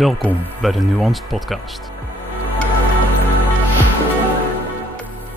Welkom bij de Nuanced Podcast.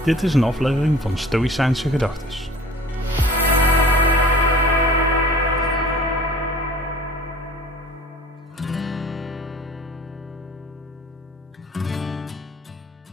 Dit is een aflevering van Stoïcijnse Gedachtes.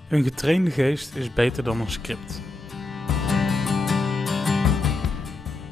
Een getrainde geest is beter dan een script.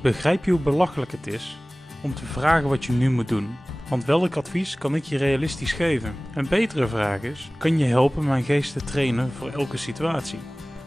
Begrijp je hoe belachelijk het is om te vragen wat je nu moet doen? Want welk advies kan ik je realistisch geven? Een betere vraag is: kan je helpen mijn geest te trainen voor elke situatie?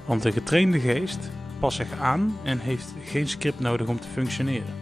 Want een getrainde geest past zich aan en heeft geen script nodig om te functioneren.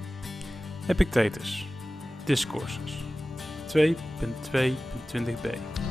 Epictetus, Discourses 2.2.20b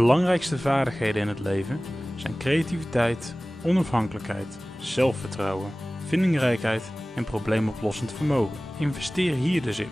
belangrijkste vaardigheden in het leven zijn creativiteit, onafhankelijkheid, zelfvertrouwen, vindingrijkheid en probleemoplossend vermogen. Investeer hier dus in,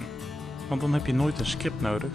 want dan heb je nooit een script nodig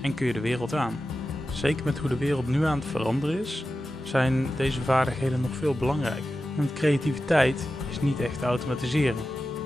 en kun je de wereld aan. Zeker met hoe de wereld nu aan het veranderen is, zijn deze vaardigheden nog veel belangrijker. Want creativiteit is niet echt automatiseren.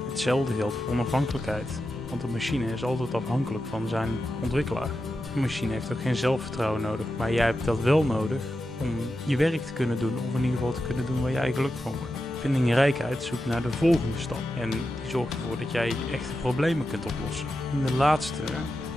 Hetzelfde geldt voor onafhankelijkheid, want een machine is altijd afhankelijk van zijn ontwikkelaar. Machine heeft ook geen zelfvertrouwen nodig, maar jij hebt dat wel nodig om je werk te kunnen doen, of in ieder geval te kunnen doen waar jij gelukkig van wordt. Vindingrijkheid zoekt naar de volgende stap en zorgt ervoor dat jij echte problemen kunt oplossen. En de laatste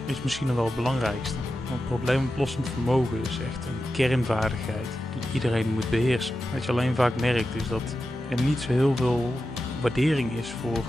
is misschien wel het belangrijkste, want probleemoplossend vermogen is echt een kernvaardigheid die iedereen moet beheersen. Wat je alleen vaak merkt is dat er niet zo heel veel waardering is voor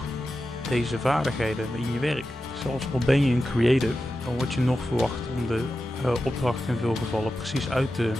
deze vaardigheden in je werk. Zelfs al ben je een creative, dan word je nog verwacht om de uh, opdracht in veel gevallen precies uit te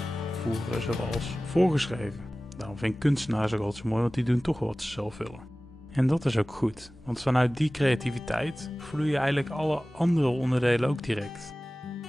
voeren zoals voorgeschreven. Daarom vind ik kunstenaars ook altijd zo mooi, want die doen toch wat ze zelf willen. En dat is ook goed, want vanuit die creativiteit vloeien eigenlijk alle andere onderdelen ook direct.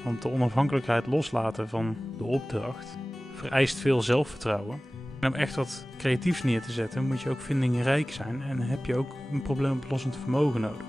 Want de onafhankelijkheid loslaten van de opdracht vereist veel zelfvertrouwen. En om echt wat creatiefs neer te zetten, moet je ook vindingrijk zijn en heb je ook een probleemoplossend vermogen nodig.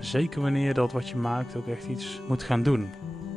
Zeker wanneer dat wat je maakt ook echt iets moet gaan doen.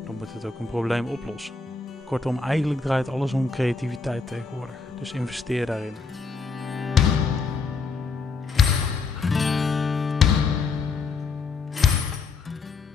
Dan moet het ook een probleem oplossen. Kortom, eigenlijk draait alles om creativiteit tegenwoordig. Dus investeer daarin.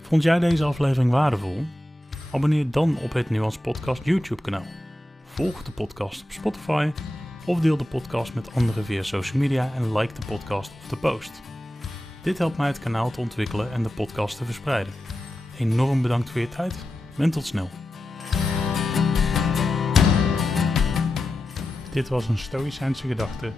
Vond jij deze aflevering waardevol? Abonneer dan op het Nuance Podcast YouTube kanaal. Volg de podcast op Spotify of deel de podcast met anderen via social media en like de podcast of de post. Dit helpt mij het kanaal te ontwikkelen en de podcast te verspreiden. Enorm bedankt voor je tijd en tot snel. Dit was een Stoïcijnse gedachte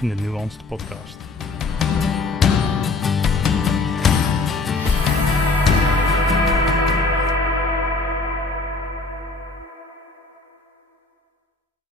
in de Nuanced Podcast.